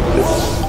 Yes.